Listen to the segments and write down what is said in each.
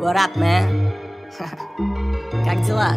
What up, man? Как дела?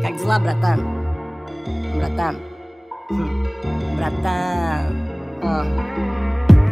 Как дела, братан? Братан. Братан. О.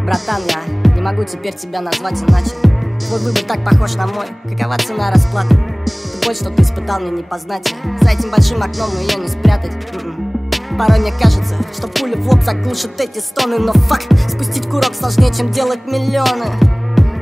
Братан, я не могу теперь тебя назвать иначе. Твой выбор так похож на мой. Какова цена расплаты? Ты боль, что ты испытал, мне не познать. За этим большим окном ее не спрятать. М-м. Порой мне кажется, что пуля в лоб заглушит эти стоны Но фак, спустить курок сложнее, чем делать миллионы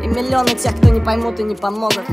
И миллионы тех, кто не поймут и не помогут.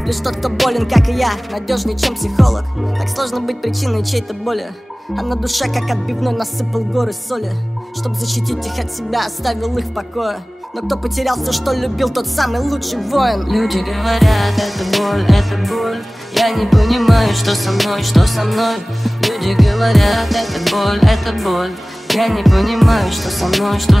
Лишь тот, кто болен, как и я, надежнее, чем психолог. Так сложно быть причиной чьей-то боли. А на душе, как отбивной, насыпал горы соли. Чтоб защитить их от себя, оставил их в покое. Но кто потерял все, что любил, тот самый лучший воин. Люди говорят, это боль, это боль Я не понимаю, что со мной, что со мной. Люди говорят, это боль, это боль Я не понимаю, что со мной, что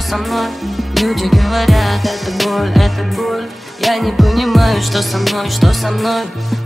со мной. Люди говорят, это боль, это боль. Я не понимаю, что со мной, что со мной.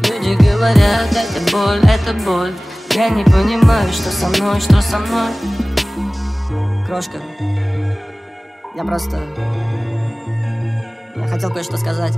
Люди говорят, это боль, это боль. Я не понимаю, что со мной, что со мной. Крошка. Я просто я хотел кое-что сказать.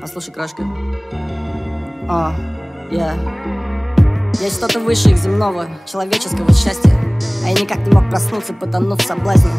Послушай, крошка. О, я... Есть что-то выше их земного, человеческого счастья. А я никак не мог проснуться, потонув в соблазне.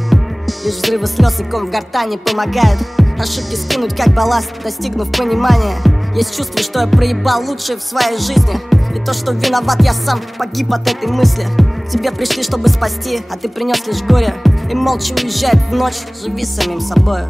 Лишь взрывы слез и ком в гортане помогают Ошибки скинуть как балласт, достигнув понимания Есть чувство, что я проебал лучшее в своей жизни И то, что виноват я сам, погиб от этой мысли Тебе пришли, чтобы спасти, а ты принес лишь горе. И молча уезжает в ночь, живи самим собой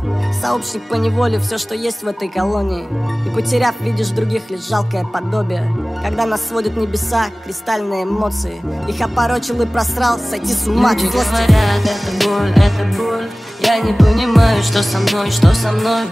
Сообщник по неволе, все, что есть в этой колонии. И потеряв, видишь других лишь жалкое подобие. Когда нас сводят небеса, кристальные эмоции. Их опорочил и просрал, сойти с ума Люди говорят, это боль, это боль Я не понимаю, что со мной, что со мной.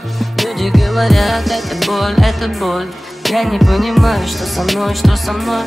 Люди говорят, это боль, это боль я не понимаю, что со мной, что со мной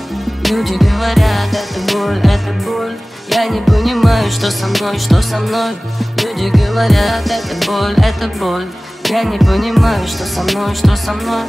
Люди говорят, это боль, это боль Я не понимаю, что со мной, что со мной. Люди говорят, это боль, это боль Я не понимаю, что со мной, что со мной